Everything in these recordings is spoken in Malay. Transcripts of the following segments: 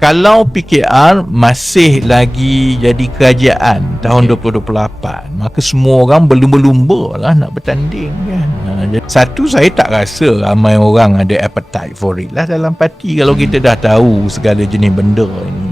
kalau PKR masih lagi jadi kerajaan tahun okay. 2028 maka semua orang berlumba-lumba lah nak bertanding kan ha, satu saya tak rasa ramai orang ada appetite for it lah dalam parti kalau hmm. kita dah tahu segala jenis benda ni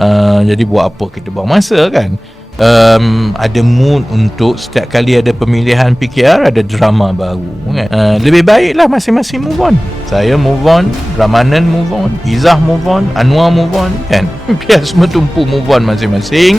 uh, jadi buat apa kita buang masa kan um, ada mood untuk setiap kali ada pemilihan PKR ada drama baru kan? uh, lebih baiklah masing-masing move on. Saya move on Ramanan move on Izzah move on Anwar move on kan? Biar semua tumpu move on masing-masing.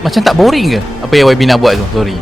Macam tak boring ke? Apa yang YB nak buat tu? Sorry.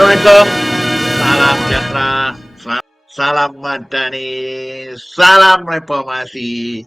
Assalamualaikum. Salam sejahtera. Salam Madani. Salam Reformasi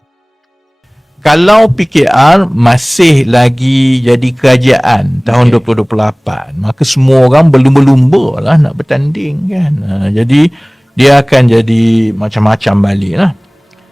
kalau PKR masih lagi jadi kerajaan tahun okay. 2028 maka semua orang berlumba-lumba lah nak bertanding kan? Uh, jadi dia akan jadi macam-macam balik lah.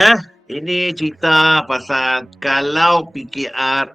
Eh, ini cerita pasal kalau PKR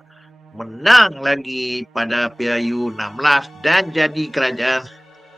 menang lagi pada PRU 16 dan jadi kerajaan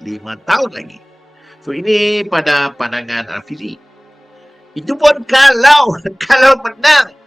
5 tahun lagi. So ini pada pandangan Alfizi. Itu pun kalau kalau menang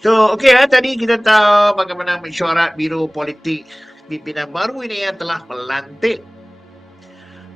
So, okey eh, tadi kita tahu bagaimana mesyuarat Biro Politik pimpinan baru ini yang telah melantik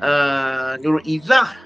uh, Nurul Izzah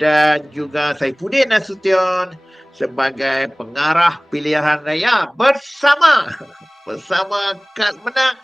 dan juga Saifuddin Nasution sebagai pengarah pilihan raya bersama. Bersama kad menang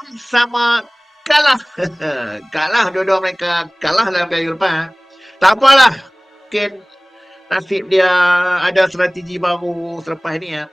bersama kalah. Kalah dua-dua mereka kalah dalam pilihan lepas tak apalah. Mungkin nasib dia ada strategi baru selepas ini ya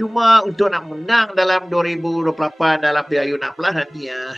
Cuma untuk nak menang dalam 2028 dalam PRU 16 nanti ya.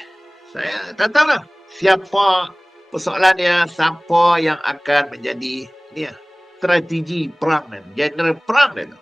Saya tak tahu lah siapa persoalan dia, siapa yang akan menjadi ni ya, strategi perang dan general perang dia tu.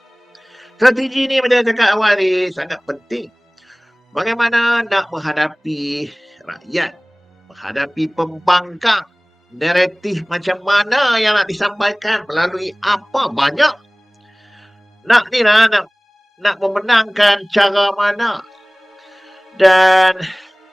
Strategi ni macam cakap awal ni sangat penting. Bagaimana nak menghadapi rakyat, menghadapi pembangkang, naratif macam mana yang nak disampaikan melalui apa banyak. Nak ni lah, nak nak memenangkan cara mana. Dan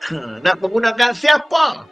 nak menggunakan siapa?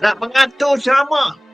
Nak mengatur ceramah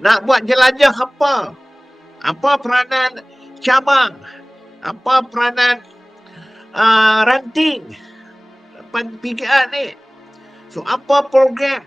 nak buat jelajah apa? Apa peranan cabang? Apa peranan uh, ranting? PKR ni. So apa program?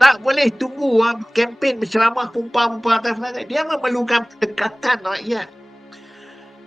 Tak boleh tunggu uh, kempen berceramah pumpah-pumpah atas dia memerlukan pendekatan rakyat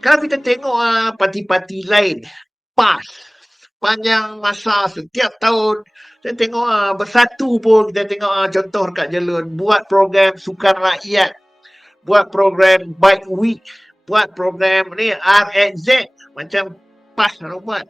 kalau kita tengok uh, parti-parti lain, PAS, panjang masa setiap tahun, kita tengok uh, bersatu pun, kita tengok uh, contoh dekat Jelun, buat program sukan rakyat, buat program bike week, buat program ni RNZ, macam PAS buat.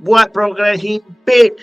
Buat program himpit,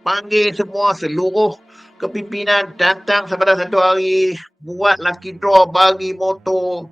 panggil semua seluruh kepimpinan datang pada satu hari, buat lucky draw, bagi motor,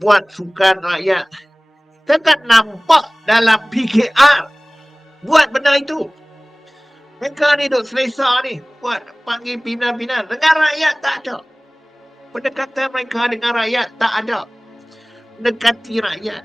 buat sukan rakyat tak nampak dalam PKR buat benda itu. Mereka ni duk selesa ni buat panggil pimpinan-pimpinan. Dengan rakyat tak ada. Pendekatan mereka dengan rakyat tak ada. Mendekati rakyat.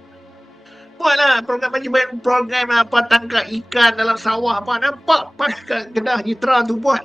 Buatlah program macam program apa tangkap ikan dalam sawah apa. Nampak pas kedah jitra tu buat.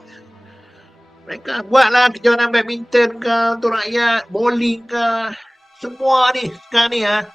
Mereka buatlah kejuaraan badminton ke untuk rakyat, bowling ke. Semua ni sekarang ni ha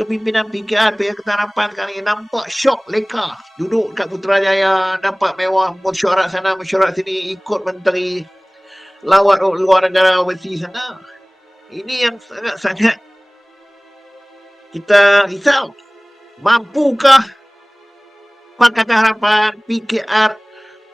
kepimpinan PKR pihak ketarapan kali nampak syok leka. Duduk kat Putrajaya dapat mewah mesyuarat sana mesyuarat sini ikut menteri lawat luar negara overseas sana. Ini yang sangat-sangat kita risau. Mampukah Pakatan Harapan PKR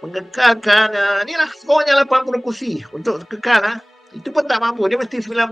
mengekalkan uh, inilah skornya 80 kursi untuk kekal uh. itu pun tak mampu dia mesti 90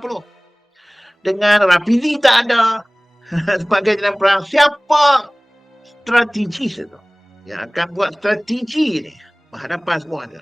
dengan Rapizi tak ada sebagai jalan perang siapa strategi itu yang akan buat strategi ni menghadapan semua itu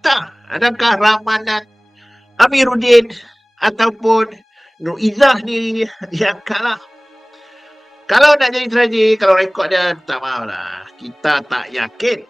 tak adakah Ramanan Amiruddin ataupun Nur Izzah ni yang kalah? Kalau nak jadi strategi kalau rekod dia tak maaf lah. Kita tak yakin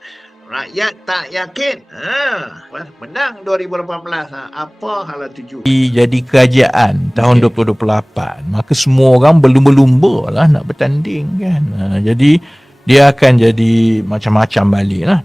rakyat tak yakin. Ha, menang 2018 ha. apa hal tuju? Jadi kerajaan tahun okay. 2028, maka semua orang berlumba-lumba lah nak bertanding kan. Ha, jadi dia akan jadi macam-macam balik lah.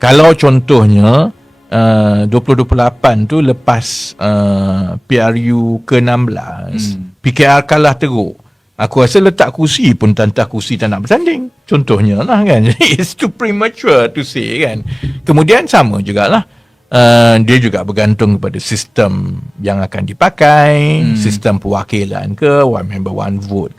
Kalau contohnya uh, 2028 tu lepas uh, PRU ke-16 Hmm. PKR kalah teruk aku rasa letak kursi pun tantah kursi tak nak bertanding contohnya lah kan it's too premature to say kan kemudian sama jugalah Uh, dia juga bergantung kepada sistem yang akan dipakai, Hmm. sistem perwakilan ke, one member one vote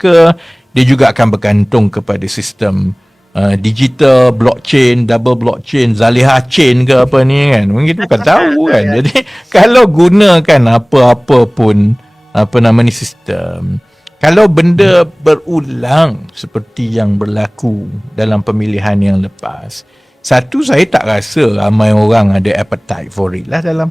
ke. Dia juga akan bergantung kepada sistem uh, digital, blockchain, double blockchain, Zaliha chain ke apa ni kan. Mungkin kita bukan tahu kan. Jadi kalau gunakan apa-apa pun apa nama ni sistem kalau benda berulang seperti yang berlaku dalam pemilihan yang lepas satu saya tak rasa ramai orang ada appetite for it lah dalam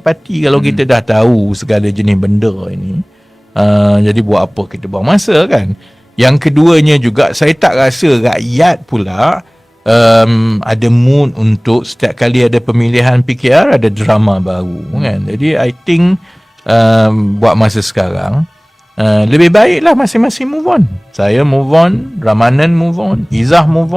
parti. Kalau hmm. kita dah tahu segala jenis benda ini uh, jadi buat apa kita buang masa kan? Yang keduanya juga saya tak rasa rakyat pula um, ada mood untuk setiap kali ada pemilihan PKR ada drama baru kan? Jadi I think um, buat masa sekarang Uh, lebih baiklah masing-masing move on. Saya move on, Ramanan move on, Izah move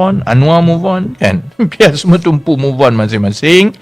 on, Anwar move on kan. Biar semua tumpu move on masing-masing.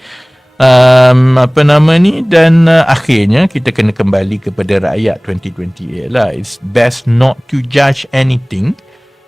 Um, apa nama ni dan uh, akhirnya kita kena kembali kepada rakyat 2028 lah. It's best not to judge anything.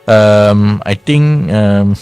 Um, I think um,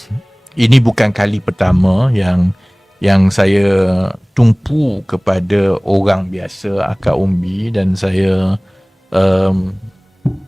ini bukan kali pertama yang yang saya tumpu kepada orang biasa akak umbi dan saya um,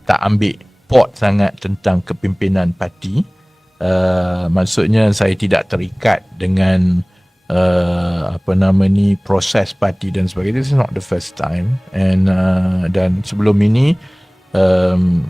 tak ambil pot sangat tentang kepimpinan parti. Uh, maksudnya saya tidak terikat dengan uh, apa nama ni proses parti dan sebagainya. This is not the first time. And uh, dan sebelum ini um,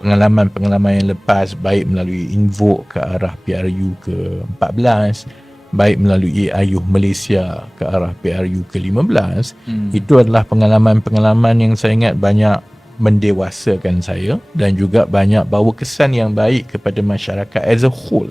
pengalaman-pengalaman yang lepas baik melalui invoke ke arah PRU ke-14 baik melalui ayuh Malaysia ke arah PRU ke-15 Hmm. itu adalah pengalaman-pengalaman yang saya ingat banyak mendewasakan saya dan juga banyak bawa kesan yang baik kepada masyarakat as a whole.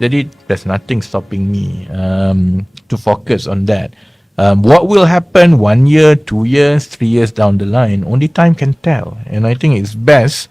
Jadi there's nothing stopping me um, to focus on that. Um, what will happen one year, two years, three years down the line, only time can tell. And I think it's best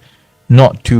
not to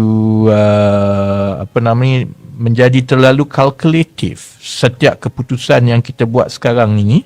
uh, apa namanya menjadi terlalu kalkulatif. Setiap keputusan yang kita buat sekarang ini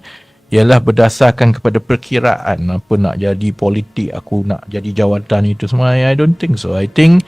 ialah berdasarkan kepada perkiraan apa nak jadi politik, aku nak jadi jawatan itu semua. I don't think so. I think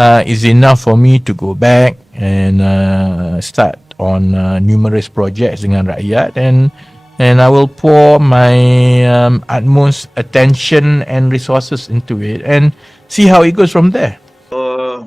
uh, it's enough for me to go back and uh, start on uh, numerous projects dengan rakyat and and I will pour my um, utmost attention and resources into it and see how it goes from there. So,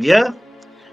dia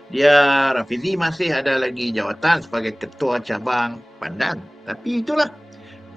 dia Rafizi masih ada lagi jawatan sebagai ketua cabang Pandan. Tapi itulah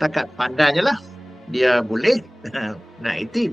takat Pandan je lah. Dia boleh naik tim.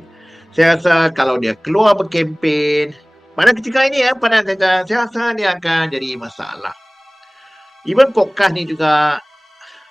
Saya rasa kalau dia keluar berkempen pada ketika ini ya Pandan kata saya rasa dia akan jadi masalah. Even Kokah ni juga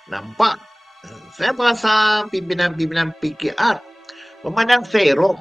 nampak saya rasa pimpinan-pimpinan PKR memandang serong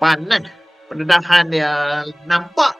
panas pendedahan dia nampak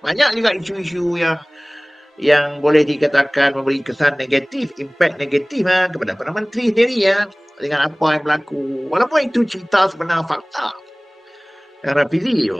banyak juga isu-isu yang yang boleh dikatakan memberi kesan negatif, impact negatif ha, kepada Perdana Menteri sendiri ya dengan apa yang berlaku. Walaupun itu cerita sebenar fakta. Rafizi,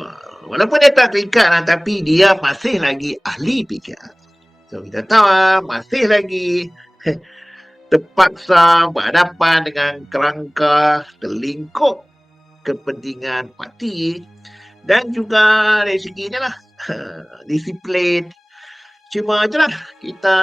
walaupun dia tak terikat lah, tapi dia masih lagi ahli PKR. So kita tahu ah, masih lagi terpaksa berhadapan dengan kerangka terlingkup kepentingan parti dan juga dari segi ni lah disiplin. Cuma itulah kita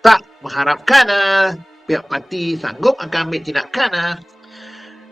tak mengharapkan uh, pihak parti sanggup akan ambil tindakan uh.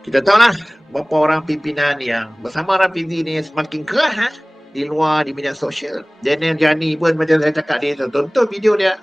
kita tahulah beberapa orang pimpinan yang bersama Rafizi ni semakin keras uh, di luar di media sosial. Daniel Jani pun macam saya cakap dia tonton video dia.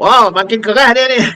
Wow makin keras dia ni.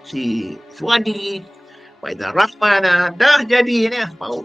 Si Suwadi Faizal Rahman dah jadi ni mau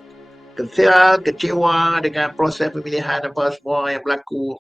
kesal, kecewa dengan proses pemilihan apa semua yang berlaku.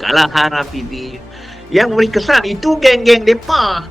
Kalahan Rafizi. Yang memberi kesan itu geng-geng depa.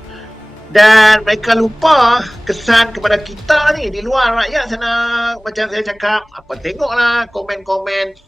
Dan mereka lupa kesan kepada kita ni di luar rakyat sana. Macam saya cakap, apa tengoklah komen-komen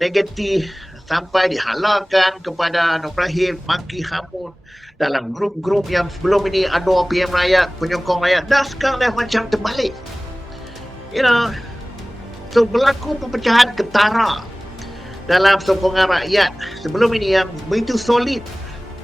negatif sampai dihalalkan kepada Nur Ibrahim maki hamun dalam grup-grup yang sebelum ini ada PM rakyat, penyokong rakyat. Dah sekarang dah macam terbalik. You know, So berlaku perpecahan ketara dalam sokongan rakyat sebelum ini yang begitu solid.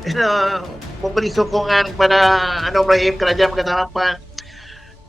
Uh, memberi sokongan kepada Anwar Ibrahim kerajaan Pakatan Harapan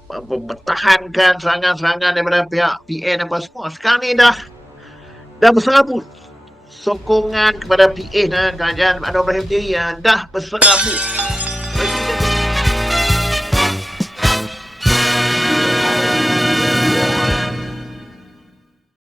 mempertahankan serangan-serangan daripada pihak PN apa semua. Sekarang ni dah dah berserabut. Sokongan kepada PN dan kerajaan Anwar Ibrahim sendiri ya, dah berserabut.